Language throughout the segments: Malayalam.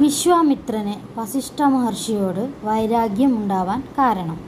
വിശ്വാമിത്രന് വസിഷ്ഠ മഹർഷിയോട് വൈരാഗ്യമുണ്ടാവാൻ കാരണം.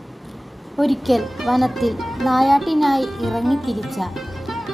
ഒരിക്കൽ വനത്തിൽ നായാട്ടിനായി ഇറങ്ങിത്തിരിച്ച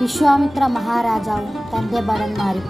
വിശ്വാമിത്ര മഹാരാജാവും തന്റെ ഭടന്മാരും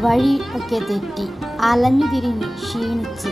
വഴി ഒക്കെ തെറ്റി അലഞ്ഞു തിരിഞ്ഞ് ക്ഷീണിച്ച്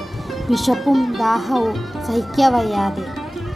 വിശപ്പും ദാഹവും സഹിക്കവയ്യാതെ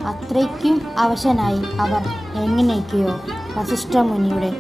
അത്രയ്ക്കും അവശനായി അവർ എങ്ങനെയൊക്കെയോ വസിഷ്ഠ മുനിയുടെ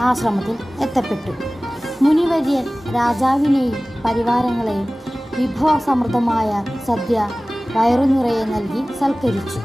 ആശ്രമത്തിൽ എത്തപ്പെട്ടു. മുനിവര്യൻ രാജാവിനെയും പരിവാരങ്ങളെയും വിഭവസമൃദ്ധമായ സദ്യ വയറു നിറയെ നൽകി സൽക്കരിച്ചു.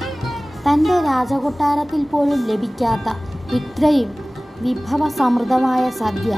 തന്റെ രാജകൊട്ടാരത്തിൽ പോലും ലഭിക്കാത്ത ഇത്രയും വിഭവസമൃദ്ധമായ സദ്യ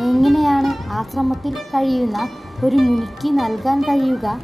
എങ്ങനെയാണ് ആശ്രമത്തിൽ കഴിയുന്ന ഒരു മുനിക്ക് നൽകാൻ കഴിയുക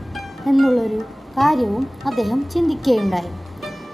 എന്നുള്ളൊരു കാര്യവും അദ്ദേഹം ചിന്തിക്കുകയുണ്ടായി.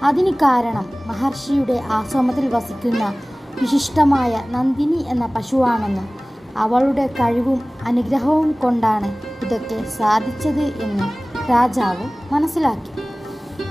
അതിന് കാരണം മഹർഷിയുടെ ആശ്രമത്തിൽ വസിക്കുന്ന വിശിഷ്ടമായ നന്ദിനി എന്ന പശുവാണെന്നും അവളുടെ കഴിവും അനുഗ്രഹവും കൊണ്ടാണ് ഇതൊക്കെ സാധിച്ചത് എന്ന് രാജാവ് മനസ്സിലാക്കി.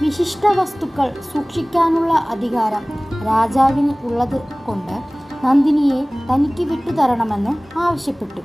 വിശിഷ്ട വസ്തുക്കൾ സൂക്ഷിക്കാനുള്ള അധികാരം രാജാവിന് ഉള്ളത് കൊണ്ട് നന്ദിനിയെ തനിക്ക് വിട്ടുതരണമെന്ന് ആവശ്യപ്പെട്ടു.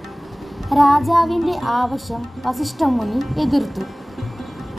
രാജാവിന്റെ ആവശ്യം വസിഷ്ഠമുനി എതിർത്തു.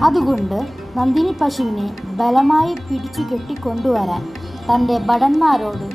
അതുകൊണ്ട് നന്ദിനി പശുവിനെ ബലമായി പിടിച്ചു കെട്ടിക്കൊണ്ടുവരാൻ തന്റെ ഭടന്മാരോട്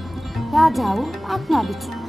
രാജാവ് ആജ്ഞാപിച്ചു.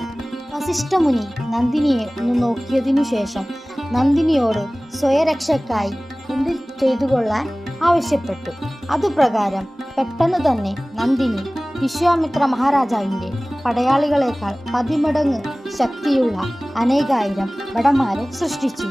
വസിഷ്ഠമുനി നന്ദിനിയെ ഒന്ന് നോക്കിയതിനു ശേഷം നന്ദിനിയോട് സ്വയരക്ഷയ്ക്കായി എന്ത് ചെയ്തുകൊള്ളാൻ ആവശ്യപ്പെട്ടു. അതുപ്രകാരം പെട്ടെന്ന് തന്നെ നന്ദിനി വിശ്വാമിത്ര മഹാരാജാവിന്റെ പടയാളികളെക്കാൾ പതിമടങ്ങ് ശക്തിയുള്ള അനേകായിരം ഭടന്മാരെ സൃഷ്ടിച്ചു.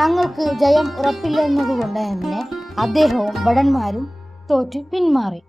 തങ്ങൾക്ക് ജയം ഉറപ്പില്ലെന്നതുകൊണ്ട് തന്നെ അദ്ദേഹവും ഭടന്മാരും തോറ്റു പിന്മാറി.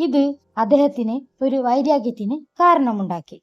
ഇത് അദ്ദേഹത്തിന് ഒരു വൈരാഗ്യത്തിന് കാരണമുണ്ടാക്കി.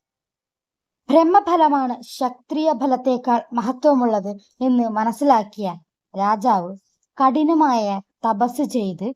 ബ്രഹ്മഫലമാണ് ക്ഷത്രിയ ഫലത്തേക്കാൾ മഹത്വമുള്ളത് എന്ന് മനസ്സിലാക്കിയ രാജാവ് കഠിനമായ തപസ് ചെയ്ത്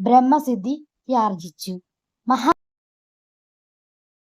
ബ്രഹ്മസിദ്ധി യാർജിച്ചു. മഹാ